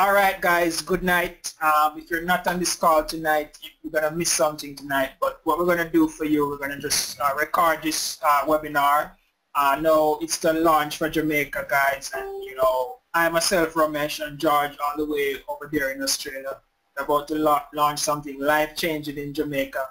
All right, guys, good night. Um, if you're not on this call tonight, you're going to miss something tonight. But what we're going to do for you, we're going to just uh, record this uh, webinar. Uh, know it's the launch for Jamaica, guys. And, you know, I myself, Romesh, and George all the way over there in Australia about to la launch something life-changing in Jamaica.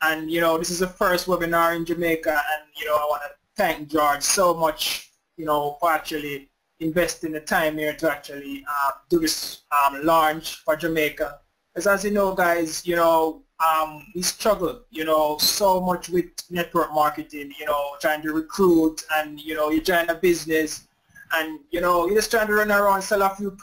And, you know, this is the first webinar in Jamaica. And, you know, I want to thank George so much, you know, for actually investing the time here to actually uh, do this um, launch for Jamaica. As as you know, guys, you know, um, we struggle, you know, so much with network marketing, you know, trying to recruit and, you know, you join a business and, you know, you're just trying to run around, sell a few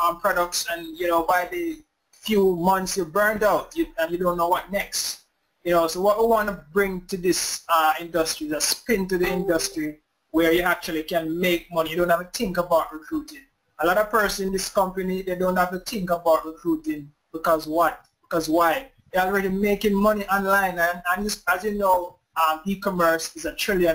um, products and, you know, by the few months you're burned out you, and you don't know what next. You know, so what we want to bring to this uh, industry, the spin to the industry, where you actually can make money. You don't have to think about recruiting. A lot of person in this company, they don't have to think about recruiting because what? Because why? They're already making money online and, and as you know, um, e-commerce is a trillion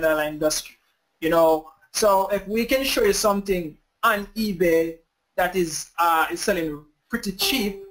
dollar industry. You know, so if we can show you something on eBay that is, uh, is selling pretty cheap,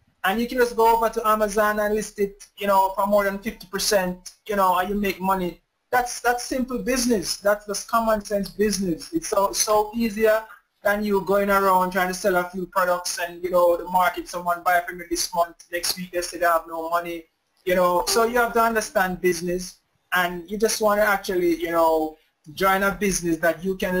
and you can just go over to Amazon and list it, you know, for more than 50%, you know, and you make money that's that's simple business. That's just common sense business. It's so so easier than you going around trying to sell a few products and you know the market someone buy from you this month, next week they say they have no money. You know, so you have to understand business and you just want to actually, you know, join a business that you can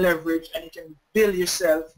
leverage and you can build yourself.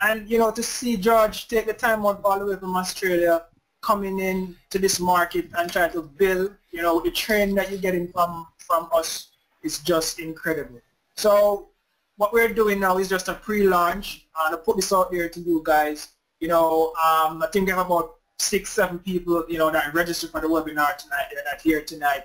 And you know, to see George take the time out all the way from Australia coming in to this market and try to build, you know, the training that you're getting from from us is just incredible. So what we're doing now is just a pre-launch and I put this out there to you guys. You know, um, I think we have about six, seven people, you know, that registered for the webinar tonight. They're not here tonight.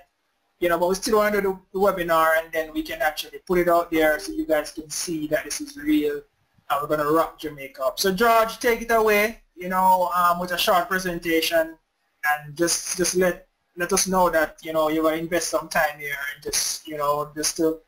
You know, but we still want to do the webinar and then we can actually put it out there so you guys can see that this is real and we're going to rock Jamaica up. So George, take it away, you know, um, with a short presentation and just, just let let us know that you know you're going to invest some time here and just you know just to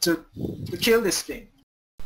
to to kill this thing.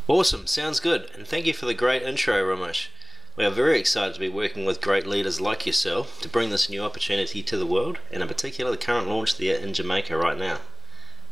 Awesome, sounds good, and thank you for the great intro, Romesh. We are very excited to be working with great leaders like yourself to bring this new opportunity to the world, and in particular the current launch there in Jamaica right now.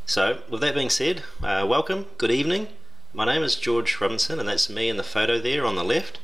So, with that being said, uh, welcome, good evening. My name is George Robinson, and that's me in the photo there on the left.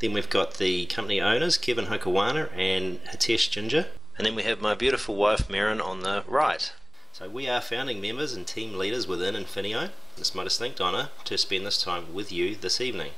Then we've got the company owners, Kevin Hokoana and Hitesh Juneja. And then we have my beautiful wife Merrin on the right. So we are founding members and team leaders within Infinii. It's my distinct honour to spend this time with you this evening.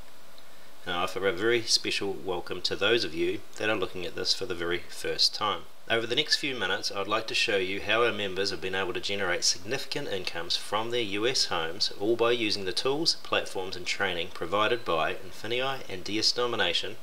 And I offer a very special welcome to those of you that are looking at this for the very first time. Over the next few minutes I would like to show you how our members have been able to generate significant incomes from their US homes all by using the tools, platforms and training provided by Infinii and DS Domination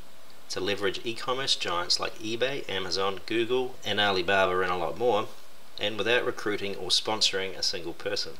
to leverage e-commerce giants like eBay, Amazon, Google, and Alibaba and a lot more, and without recruiting or sponsoring a single person.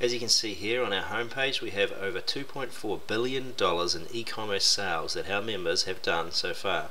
As you can see here on our homepage, we have over $2.4 billion in e-commerce sales that our members have done so far.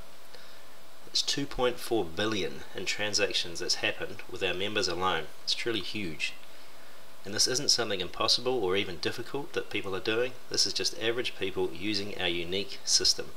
It's 2.4 billion in transactions that's happened with our members alone. It's truly huge. And this isn't something impossible or even difficult that people are doing. This is just average people using our unique system.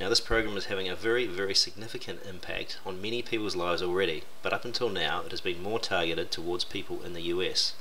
Now this program is having a very, very significant impact on many people's lives already, but up until now it has been more targeted towards people in the US.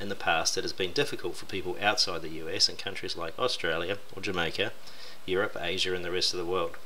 In the past it has been difficult for people outside the US in countries like Australia or Jamaica, Europe, Asia and the rest of the world.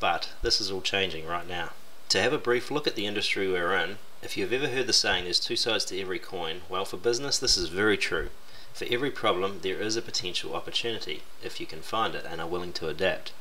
But this is all changing right now. To have a brief look at the industry we're in, if you've ever heard the saying there's two sides to every coin, well for business this is very true. For every problem there is a potential opportunity, if you can find it and are willing to adapt.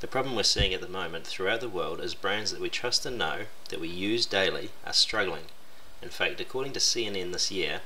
The problem we're seeing at the moment throughout the world is brands that we trust and know, that we use daily, are struggling. In fact, according to CNN this year,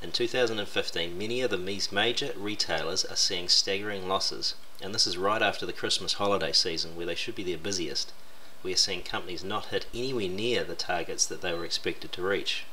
in 2015 many of the major retailers are seeing staggering losses, and this is right after the Christmas holiday season where they should be their busiest. We are seeing companies not hit anywhere near the targets that they were expected to reach.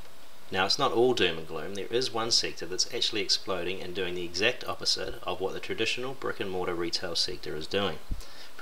Now it's not all doom and gloom, there is one sector that's actually exploding and doing the exact opposite of what the traditional brick and mortar retail sector is doing.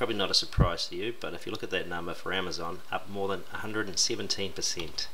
Probably not a surprise to you, but if you look at that number for Amazon, up more than 117%.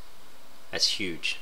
That's huge.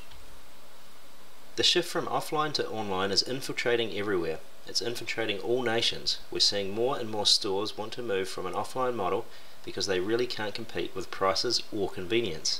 The shift from offline to online is infiltrating everywhere. It's infiltrating all nations. We're seeing more and more stores want to move from an offline model because they really can't compete with prices or convenience.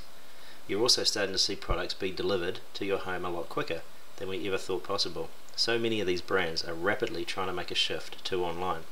You're also starting to see products be delivered to your home a lot quicker than we ever thought possible. So many of these brands are rapidly trying to make a shift to online.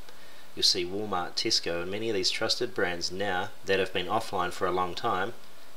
You'll see Walmart, Tesco, and many of these trusted brands now that have been offline for a long time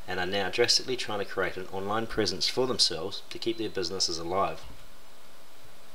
and are now drastically trying to create an online presence for themselves to keep their businesses alive.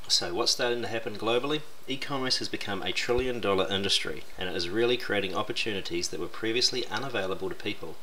So, what's starting to happen globally? E commerce has become a trillion dollar industry and it is really creating opportunities that were previously unavailable to people.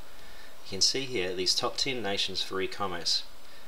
You can see here these top 10 nations for e commerce.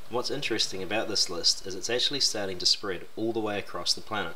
What's interesting about this list is it's actually starting to spread all the way across the planet.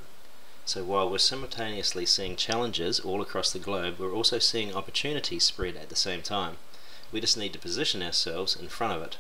So while we're simultaneously seeing challenges all across the globe, we're also seeing opportunities spread at the same time. We just need to position ourselves in front of it,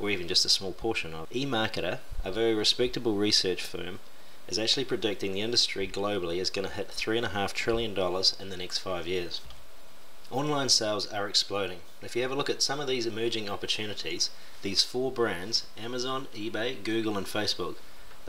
or even just a small portion of it. eMarketer, a very respectable research firm, is actually predicting the industry globally is going to hit $3.5 trillion in the next five years. Online sales are exploding. If you have a look at some of these emerging opportunities, these four brands, Amazon, eBay, Google and Facebook,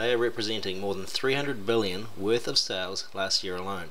they are representing more than 300 billion worth of sales last year alone.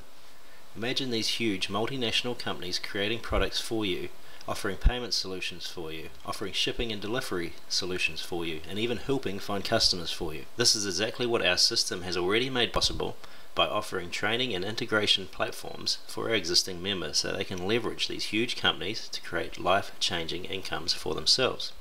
Imagine these huge multinational companies creating products for you, offering payment solutions for you, offering shipping and delivery solutions for you, and even helping find customers for you. This is exactly what our system has already made possible by offering training and integration platforms for our existing members so they can leverage these huge companies to create life changing incomes for themselves.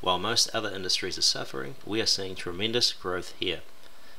While most other industries are suffering, we are seeing tremendous growth here.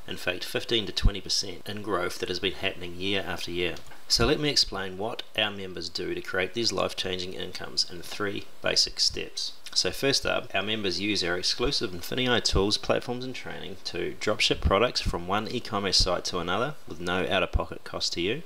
In fact, 15 to 20% in growth that has been happening year after year. So let me explain what our members do to create these life-changing incomes in three basic steps. So first up, our members use our exclusive Infinii tools, platforms and training to dropship products from one e-commerce site to another with no out-of-pocket cost to you.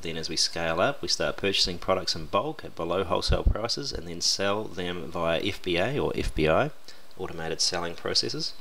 Then as we scale up, we start purchasing products in bulk at below wholesale prices and then sell them via FBA or FBI, automated selling processes.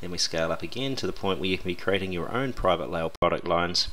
Then we scale up again to the point where you can be creating your own private label product lines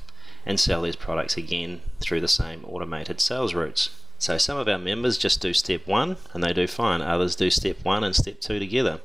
and sell these products again through the same automated sales routes. So some of our members just do step one and they do fine, others do step one and step two together.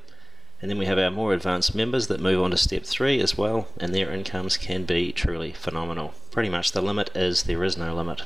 And then we have our more advanced members that move on to step three as well, and their incomes can be truly phenomenal. Pretty much the limit is there is no limit.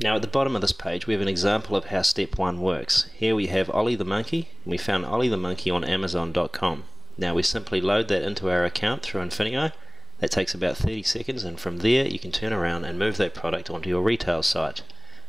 Now at the bottom of this page we have an example of how step one works. Here we have Ollie the monkey. We found Ollie the monkey on Amazon.com. Now we simply load that into our account through Infinii. That takes about 30 seconds and from there you can turn around and move that product onto your retail site.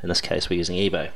In this case we're using eBay.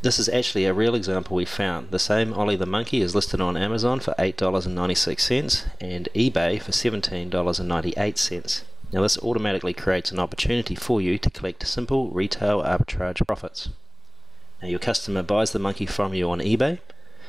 This is actually a real example we found. The same Ollie the Monkey is listed on Amazon for $8.96 and eBay for $17.98. Now this automatically creates an opportunity for you to collect simple retail arbitrage profits. Now your customer buys the monkey from you on eBay,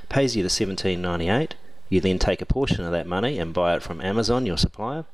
pays you the $17.98, you then take a portion of that money and buy it from Amazon, your supplier,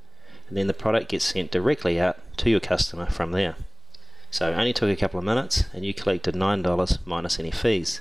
and then the product gets sent directly out to your customer from there. So it only took a couple of minutes and you collected $9 minus any fees.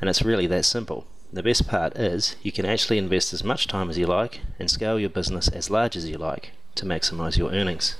And it's really that simple. The best part is you can actually invest as much time as you like and scale your business as large as you like to maximize your earnings.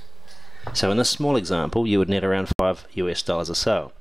So in this small example, you would net around 5 US dollars a sale.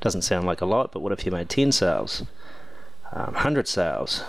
Doesn't sound like a lot, but what if you made 10 sales, um, 100 sales,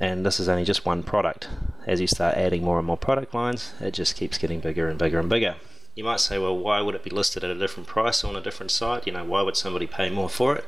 and this is only just one product. As you start adding more and more product lines, it just keeps getting bigger and bigger and bigger. You might say, well, why would it be listed at a different price on a different site? You know, why would somebody pay more for it?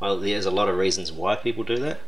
Well, there's a lot of reasons why people do that.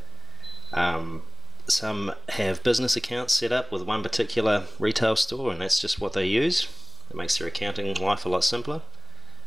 Um, some have business accounts set up with one particular retail store, and that's just what they use. It makes their accounting life a lot simpler.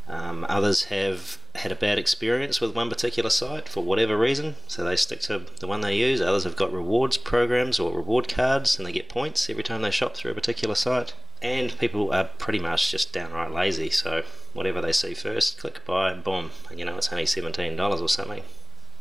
Um, others have had a bad experience with one particular site for whatever reason, so they stick to the one they use. Others have got rewards programs or reward cards, and they get points every time they shop through a particular site and people are pretty much just downright lazy so whatever they see first click buy boom and you know it's only $17 or something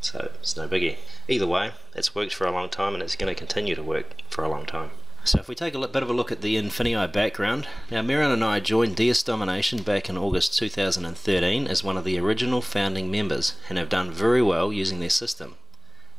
so it's no biggie either way it's worked for a long time and it's going to continue to work for a long time so if we take a bit of a look at the Infinii background, now Merrin and I joined DS Domination back in August 2013 as one of the original founding members and have done very well using their system.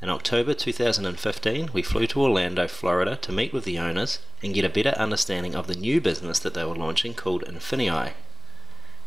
In October 2015, we flew to Orlando, Florida to meet with the owners and get a better understanding of the new business that they were launching called Infinii.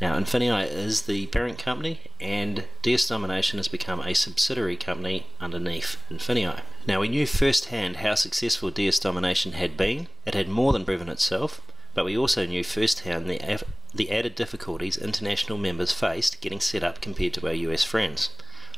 Now, Infinii is the parent company, and DS Domination has become a subsidiary company underneath Infinii. Now, we knew firsthand how successful DS Domination had been. It had more than proven itself. but we also knew firsthand the, the added difficulties international members faced getting set up compared to our US friends.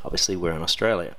Obviously, we're in Australia.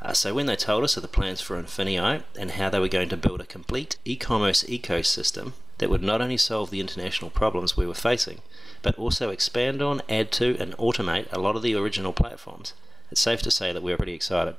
Uh, so when they told us of the plans for Infinii and how they were going to build a complete e-commerce ecosystem that would not only solve the international problems we were facing, but also expand on, add to, and automate a lot of the original platforms, it's safe to say that we were pretty excited.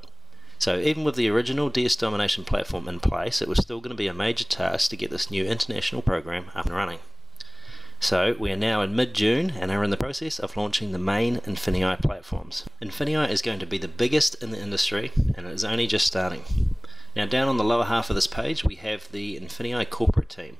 So even with the original DS Domination platform in place, it was still going to be a major task to get this new international program up and running. So we are now in mid-June and are in the process of launching the main Infinii platforms. Infinii is going to be the biggest in the industry and it is only just starting. Now down on the lower half of this page we have the Infinii corporate team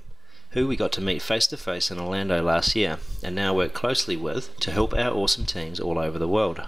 who we got to meet face to face in Orlando last year and now work closely with to help our awesome teams all over the world.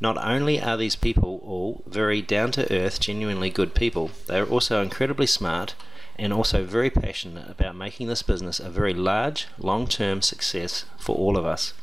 Not only are these people all very down to earth, genuinely good people, they are also incredibly smart and also very passionate about making this business a very large, long term success for all of us.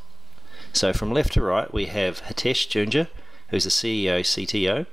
So, from left to right, we have Hitesh Juneja, who's the CEO CTO.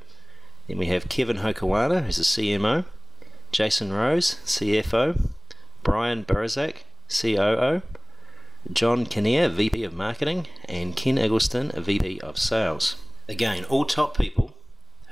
Then we have Kevin Hokoana, who's the CMO. Jason Rose, CFO. Brian Barazak, COO. John Kinnear, VP of Marketing. And Ken Eggleston, VP of Sales. Again, all top people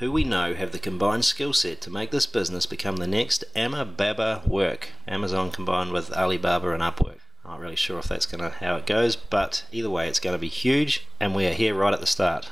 who we know have the combined skill set to make this business become the next Amababa work. Amazon combined with Alibaba and Upwork. I'm not really sure if that's to how it goes, but either way, it's going to be huge, and we are here right at the start.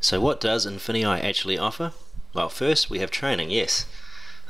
So, what does Infinii actually offer? Well, first we have training. Yes,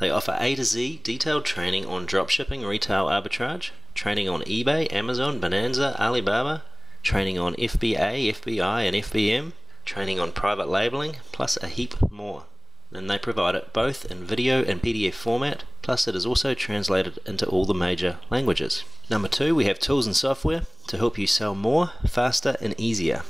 they offer A to Z detailed training on dropshipping, retail arbitrage, training on eBay, Amazon, Bonanza, Alibaba, training on FBA, FBI, and FBM, training on private labeling, plus a heap more. And they provide it both in video and PDF format, plus it is also translated into all the major languages. Number two, we have tools and software to help you sell more, faster, and easier.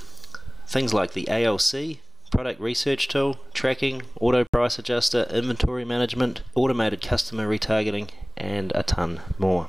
Things like the ALC, product research tool, tracking, auto price adjuster, inventory management, automated customer retargeting, and a ton more.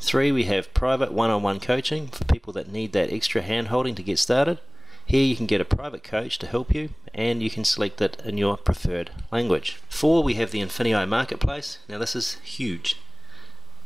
Three, we have private one on one coaching for people that need that extra hand holding to get started. Here you can get a private coach to help you and you can select it in your preferred language. Four, we have the Infinii Marketplace. Now this is huge.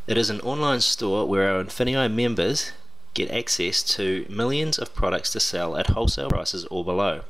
It is an online store where our Infinii members get access to millions of products to sell at wholesale prices or below.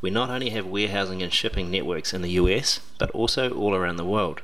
We not only have warehousing and shipping networks in the US, but also all around the world.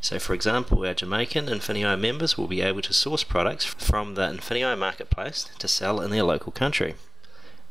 So for example, our Jamaican Infinii members will be able to source products from the Infinii Marketplace to sell in their local country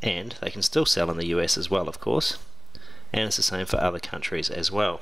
and they can still sell in the US as well, of course, and it's the same for other countries as well.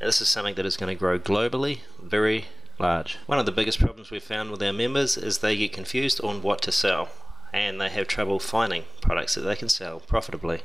And this is something that is going to grow globally very large. One of the biggest problems we've found with our members is they get confused on what to sell and they have trouble finding products that they can sell profitably.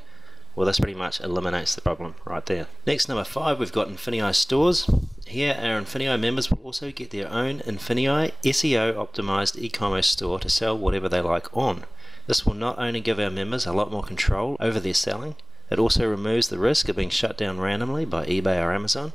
Well, this pretty much eliminates the problem right there. Next, number five, we've got Infinii stores. Here, our Infinii members will also get their own Infinii SEO optimized e commerce store to sell whatever they like on. This will not only give our members a lot more control over their selling, it also removes the risk of being shut down randomly by eBay or Amazon,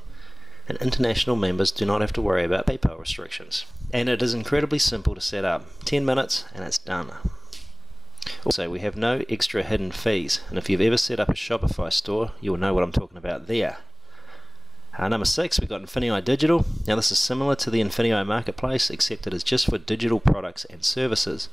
and international members do not have to worry about PayPal restrictions. And it is incredibly simple to set up 10 minutes and it's done. Also, we have no extra hidden fees, and if you've ever set up a Shopify store, you'll know what I'm talking about there. Uh, number six, we've got Infinii Digital. Now, this is similar to the Infinii Marketplace, except it is just for digital products and services.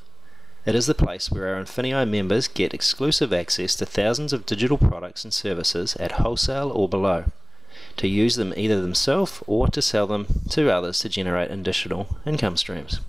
It is the place where our Infinii members get exclusive access to thousands of digital products and services at wholesale or below, to use them either themselves or to sell them to others to generate additional income streams.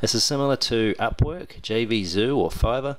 This is similar to Upwork, JVZoo, or Fiverr,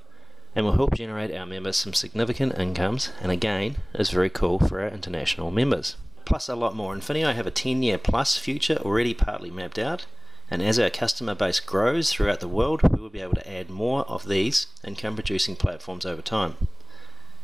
and will help generate our members some significant incomes, and again, is very cool for our international members. Plus a lot more. Infinii have a 10 year plus future already partly mapped out, and as our customer base grows throughout the world, we will be able to add more of these income producing platforms over time.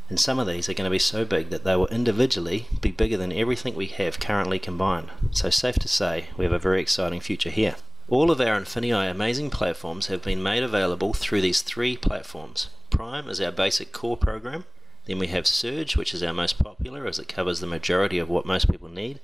And some of these are going to be so big that they will individually be bigger than everything we have currently combined. So, safe to say, we have a very exciting future here. All of our Infinii amazing platforms have been made available through these three platforms. Prime is our basic core program, then we have Surge, which is our most popular as it covers the majority of what most people need.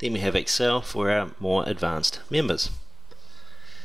Then we have Excel for our more advanced members.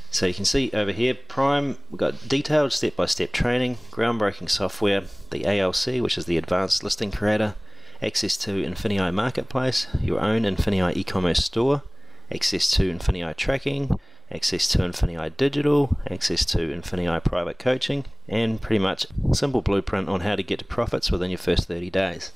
So you can see over here, Prime, we've got detailed step-by-step training, groundbreaking software, the ALC, which is the Advanced Listing Creator, access to Infinii Marketplace, your own Infinii e-commerce store, access to Infinii tracking, access to Infinii Digital, access to Infinii Private Coaching, and pretty much simple blueprint on how to get to profits within your first 30 days.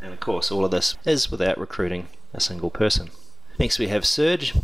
And of course, all of this is without recruiting a single person. Next, we have Surge.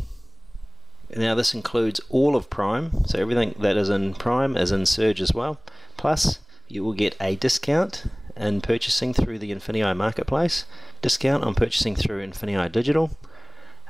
Now, this includes all of Prime, so everything that is in Prime is in Surge as well. Plus, you will get a discount in purchasing through the Infinii Marketplace, discount on purchasing through Infinii Digital,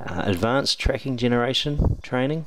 uh, advanced tracking generation training,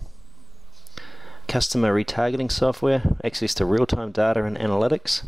customer retargeting software, access to real-time data and analytics,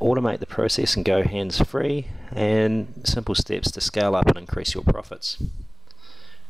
automate the process and go hands-free, and simple steps to scale up and increase your profits.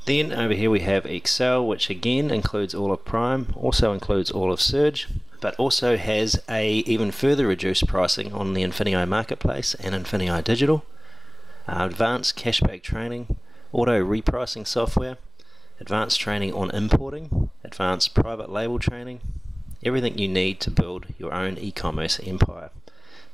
Then over here we have Excel, which again includes all of Prime, also includes all of Surge, but also has a even further reduced pricing on the Infinii Marketplace and Infinii Digital, uh, advanced cashback training, auto repricing software, advanced training on importing, advanced private label training, everything you need to build your own e-commerce empire.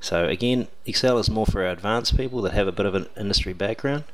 So again, Excel is more for our advanced people that have a bit of an industry background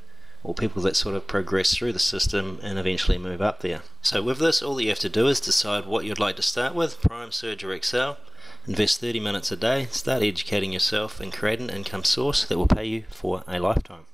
or people that sort of progress through the system and eventually move up there. So with this, all that you have to do is decide what you'd like to start with, Prime, Surge or Excel, invest 30 minutes a day, start educating yourself and create an income source that will pay you for a lifetime.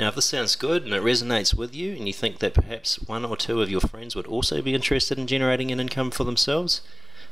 Now, if this sounds good and it resonates with you, and you think that perhaps one or two of your friends would also be interested in generating an income for themselves,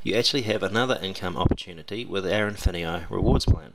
you actually have another income opportunity with our Infinii Rewards Plan.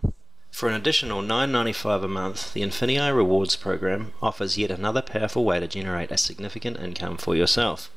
For an additional $9.95 a month, the Infinii Rewards program offers yet another powerful way to generate a significant income for yourself.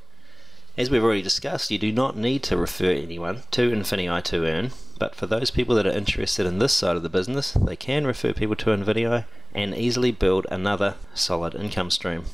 As we've already discussed, you do not need to refer anyone to Infinii to earn, but for those people that are interested in this side of the business, they can refer people to Infinii and easily build another solid income stream.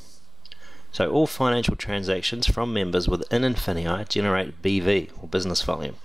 So all financial transactions from members within Infinii generate BV, or business volume.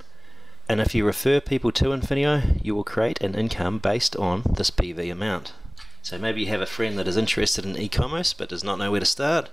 And if you refer people to Infinii, you will create an income based on this BV amount. So maybe you have a friend that is interested in e-commerce but does not know where to start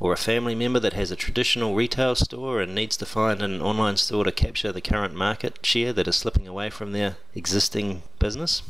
or a family member that has a traditional retail store and needs to find an online store to capture the current market share that is slipping away from their existing business,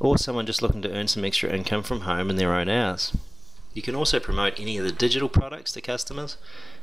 or someone just looking to earn some extra income from home in their own hours. You can also promote any of the digital products to customers.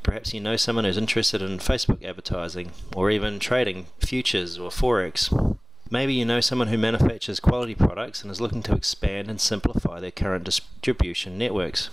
Perhaps you know someone who's interested in Facebook advertising or even trading futures or forex. Maybe you know someone who manufactures quality products and is looking to expand and simplify their current distribution networks.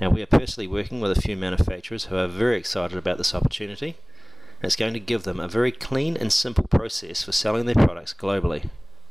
Now, we are personally working with a few manufacturers who are very excited about this opportunity. It's going to give them a very clean and simple process for selling their products globally.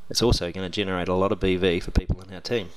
It's also going to generate a lot of BV for people in our team.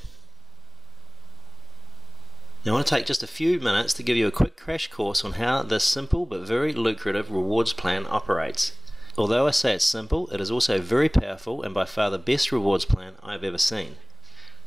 Now I want to take just a few minutes to give you a quick crash course on how this simple but very lucrative rewards plan operates. Although I say it's simple, it is also very powerful and by far the best rewards plan I've ever seen.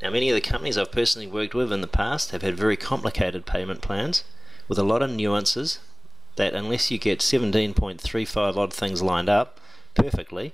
Now, many of the companies I've personally worked with in the past have had very complicated payment plans with a lot of nuances that, unless you get 17.35 odd things lined up perfectly,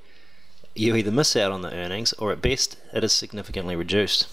you either miss out on the earnings or at best it is significantly reduced.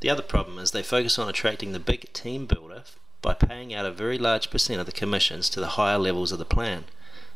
The other problem is they focus on attracting the big team builder by paying out a very large percent of the commissions to the higher levels of the plan.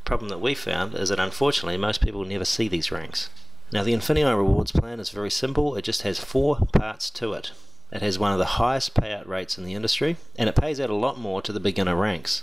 Problem that we found is that unfortunately most people never see these ranks. Now the Infinii Rewards plan is very simple, it just has four parts to it. It has one of the highest payout rates in the industry, and it pays out a lot more to the beginner ranks.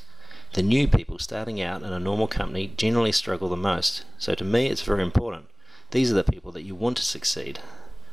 The new people starting out in a normal company generally struggle the most, so to me it's very important. These are the people that you want to succeed.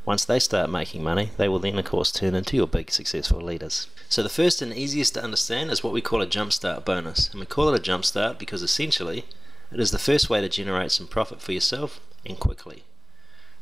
Once they start making money, they will then of course turn into your big successful leaders. So the first and easiest to understand is what we call a jumpstart bonus. And we call it a jumpstart because essentially it is the first way to generate some profit for yourself and quickly.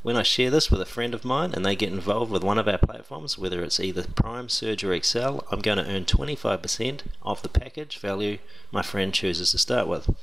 When I share this with a friend of mine and they get involved with one of our platforms, whether it's either Prime, Surge or Excel, I'm going to earn 25% of the package value my friend chooses to start with.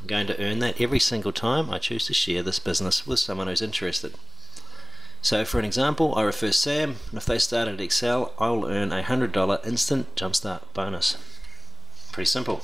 I'm going to earn that every single time I choose to share this business with someone who's interested. So for an example, I refer Sam, and if they start at Excel, I will earn a $100 instant jumpstart bonus. Pretty simple.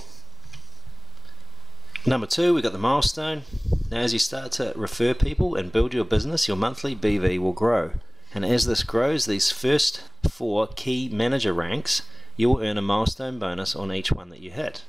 Number two, we've got the milestone. Now, as you start to refer people and build your business, your monthly BV will grow. And as this grows, these first four key manager ranks, you will earn a milestone bonus on each one that you hit.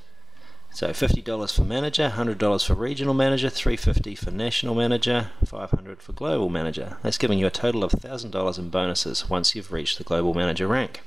So $50 for manager, $100 for regional manager, 350 for national manager, 500 for global manager. That's giving you a total of $1,000 in bonuses once you've reached the global manager rank.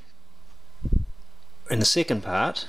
In the second part,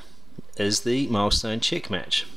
is the milestone check match.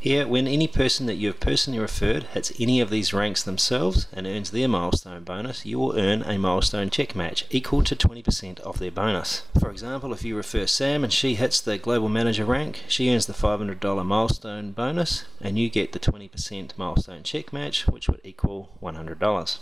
Here, when any person that you have personally referred hits any of these ranks themselves and earns their milestone bonus, you will earn a milestone check match equal to 20% of their bonus. For example, if you refer Sam and she hits the global manager rank, she earns the $500 milestone bonus and you get the 20% milestone check match, which would equal $100.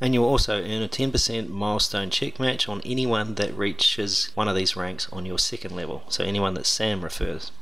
And you'll also earn a 10% milestone check match on anyone that reaches one of these ranks on your second level, so anyone that Sam refers.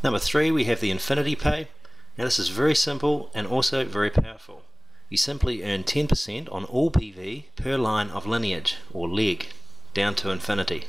Number three, we have the Infinity Pay. Now this is very simple and also very powerful. You simply earn 10% on all PV per line of lineage or leg down to infinity.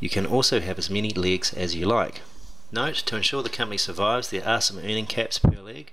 You can also have as many legs as you like. Note, to ensure the company survives, there are some earning caps per leg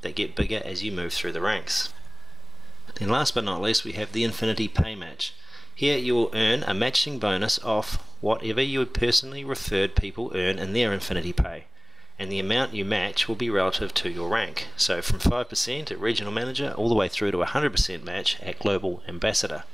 that get bigger as you move through the ranks. Then last but not least, we have the Infinity Pay Match. Here you will earn a matching bonus off whatever you personally referred people earn in their Infinity Pay and the amount you match will be relative to your rank. So from 5% at Regional Manager all the way through to 100% match at Global Ambassador.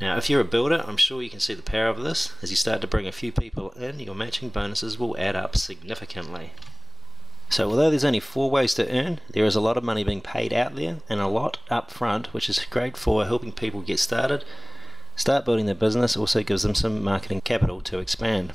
Now if you're a builder, I'm sure you can see the power of this. As you start to bring a few people in, your matching bonuses will add up significantly. So although there's only four ways to earn, there is a lot of money being paid out there and a lot up front, which is great for helping people get started, start building their business, also gives them some marketing capital to expand.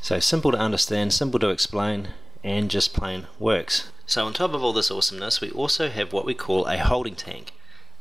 So simple to understand, simple to explain, and just plain works. So on top of all this awesomeness, we also have what we call a holding tank.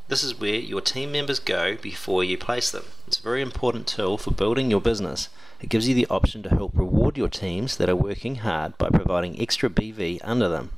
This is where your team members go before you place them. It's a very important tool for building your business. It gives you the option to help reward your teams that are working hard by providing extra BV under them.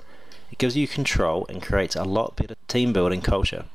It gives you control and creates a lot better team building culture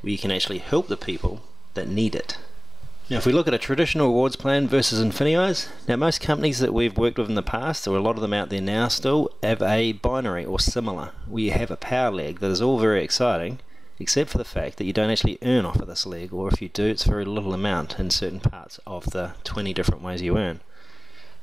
where you can actually help the people that need it. Now, if we look at a traditional rewards plan versus Infinii's, now most companies that we've worked with in the past, or a lot of them out there now still, have a binary or similar, where you have a power leg that is all very exciting, except for the fact that you don't actually earn off of this leg, or if you do, it's very little amount in certain parts of the 20 different ways you earn.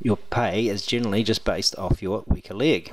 Your pay is generally just based off your weaker leg.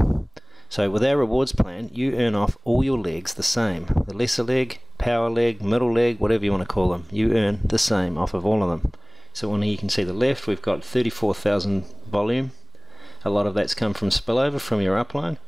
So with our rewards plan, you earn off all your legs the same. The lesser leg, power leg, middle leg, whatever you want to call them, you earn the same off of all of them. So on here you can see the left, we've got 34,000 volume. A lot of that's come from spillover from your upline.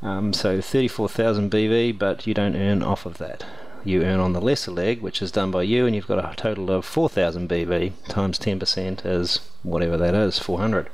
Um, so 34,000 BV, but you don't earn off of that. You earn on the lesser leg, which is done by you, and you've got a total of 4,000 BV times 10% is whatever that is, 400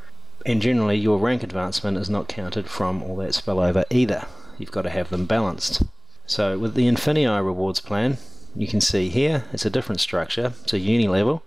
and generally your rank advancement is not counted from all that spillover either. You've got to have them balanced. So with the Infinii rewards plan, you can see here it's a different structure. It's a uni level.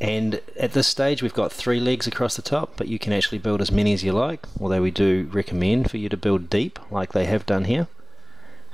And at this stage we've got three legs across the top, but you can actually build as many as you like, although we do recommend for you to build deep like they have done here.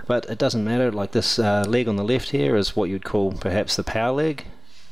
But it doesn't matter, like this uh, leg on the left here is what you'd call perhaps the power leg.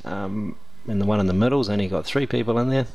Um, and the one in the middle's only got three people in there,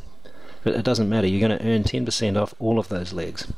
but it doesn't matter. You're going to earn 10% off all of those legs.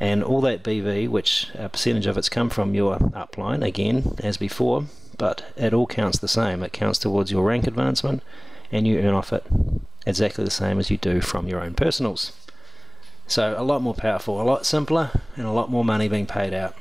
And all that BV which a percentage of it's come from your upline again as before but it all counts the same. It counts towards your rank advancement and you earn off it exactly the same as you do from your own personals. So a lot more powerful a lot simpler and a lot more money being paid out.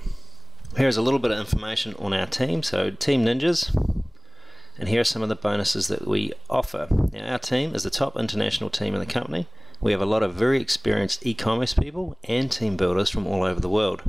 Here's a little bit of information on our team. So team ninjas and here are some of the bonuses that we offer. Now our team is the top international team in the company. We have a lot of very experienced e-commerce people and team builders from all over the world.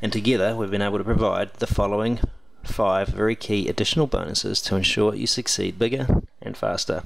And together we've been able to provide the following five very key additional bonuses to ensure you succeed bigger and faster.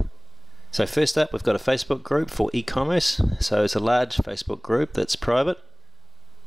So first up we've got a Facebook group for e-commerce. So it's a large Facebook group that's private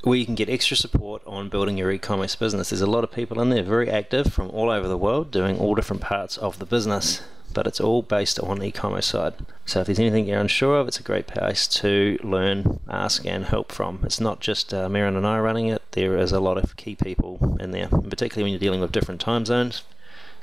where you can get extra support on building your e-commerce business. There's a lot of people in there very active from all over the world doing all different parts of the business but it's all based on the e-commerce side. So if there's anything you're unsure of, it's a great place to learn, ask, and help from. It's not just uh, Merrin and I running it. There is a lot of key people in there, and particularly when you're dealing with different time zones.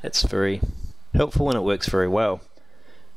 It's very helpful and it works very well.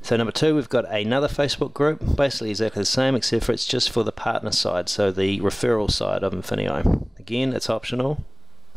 So number two, we've got another Facebook group, basically exactly the same, except for it's just for the partner side, so the referral side of Infinii. Again, it's optional.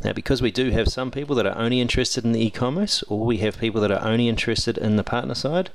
Now, because we do have some people that are only interested in the e-commerce, or we have people that are only interested in the partner side,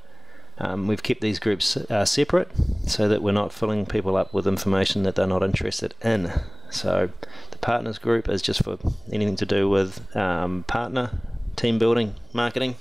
um, we've kept these groups uh, separate so that we're not filling people up with information that they're not interested in. So the partners group is just for anything to do with um, partner, team building, marketing,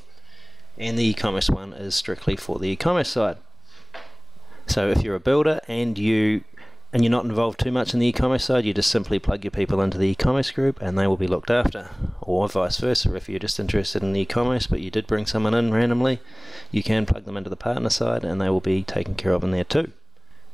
and the e-commerce one is strictly for the e-commerce side. So if you're a builder and you and you're not involved too much in the e-commerce side, you just simply plug your people into the e-commerce group and they will be looked after. Or vice versa, if you're just interested in the e-commerce but you did bring someone in randomly, you can plug them into the partner side and they will be taken care of in there too.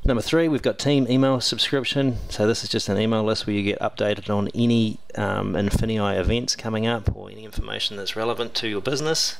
Number three, we've got team email subscription. So this is just an email list where you get updated on any um, Infinii events coming up or any information that's relevant to your business.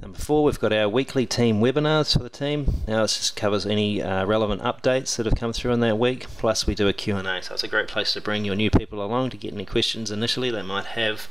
Number four, we've got our weekly team webinars for the team. Now this just covers any uh, relevant updates that have come through in that week. Plus we do a Q&A, so it's a great place to bring your new people along to get any questions initially they might have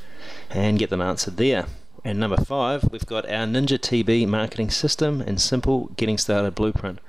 and get them answered there. And number five, we've got our Ninja TB marketing system and simple getting started blueprint.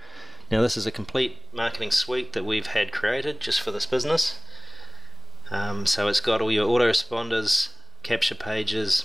Now this is a complete marketing suite that we've had created just for this business. Um, so it's got all your autoresponders, capture pages,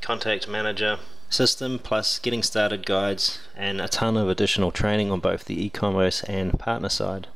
contact manager, system plus getting started guides and a ton of additional training on both the e-commerce and partner side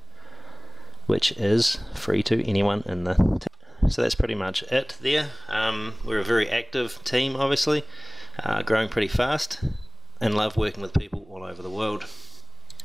which is free to anyone in the team. So that's pretty much it there. Um, we're a very active team obviously, uh, growing pretty fast and love working with people all over the world.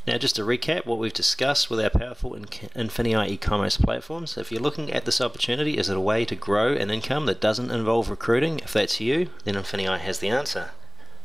Now just to recap what we've discussed with our powerful Infinii e-commerce platforms, if you're looking at this opportunity as a way to grow an income that doesn't involve recruiting, if that's you, then Infinii has the answer.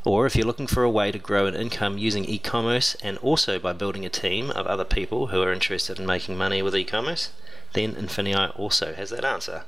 Or if you're looking for a way to grow an income using e commerce and also by building a team of other people who are interested in making money with e commerce, then Infinii also has that answer.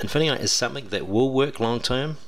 Infinii is something that will work long term.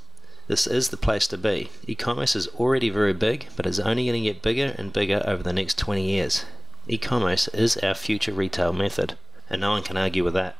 This is the place to be. E commerce is already very big, but it's only going to get bigger and bigger over the next 20 years. E commerce is our future retail method, and no one can argue with that.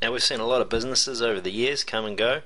Now, we've seen a lot of businesses over the years come and go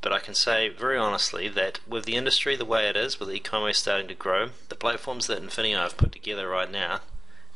but I can say very honestly that with the industry the way it is, with e-commerce starting to grow, the platforms that Infinii have put together right now,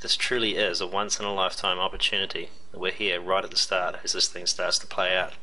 this truly is a once in a lifetime opportunity. We're here right at the start as this thing starts to play out.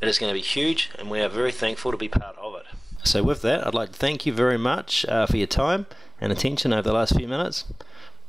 It is going to be huge, and we are very thankful to be part of it. So, with that, I'd like to thank you very much uh, for your time and attention over the last few minutes.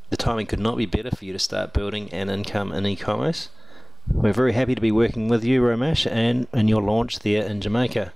The timing could not be better for you to start building an income in e commerce. We're very happy to be working with you, Romesh, and in your launch there in Jamaica.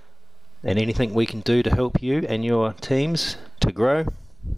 And anything we can do to help you and your teams to grow,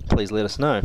please let us know.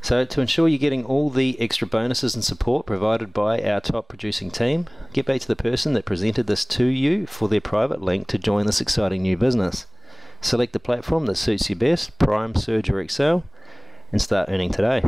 So, to ensure you're getting all the extra bonuses and support provided by our top producing team, get back to the person that presented this to you for their private link to join this exciting new business. Select the platform that suits you best, Prime, Surge, or Excel, and start earning today.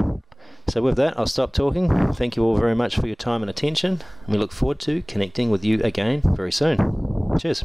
So with that, I'll stop talking. Thank you all very much for your time and attention. We look forward to connecting with you again very soon. Cheers.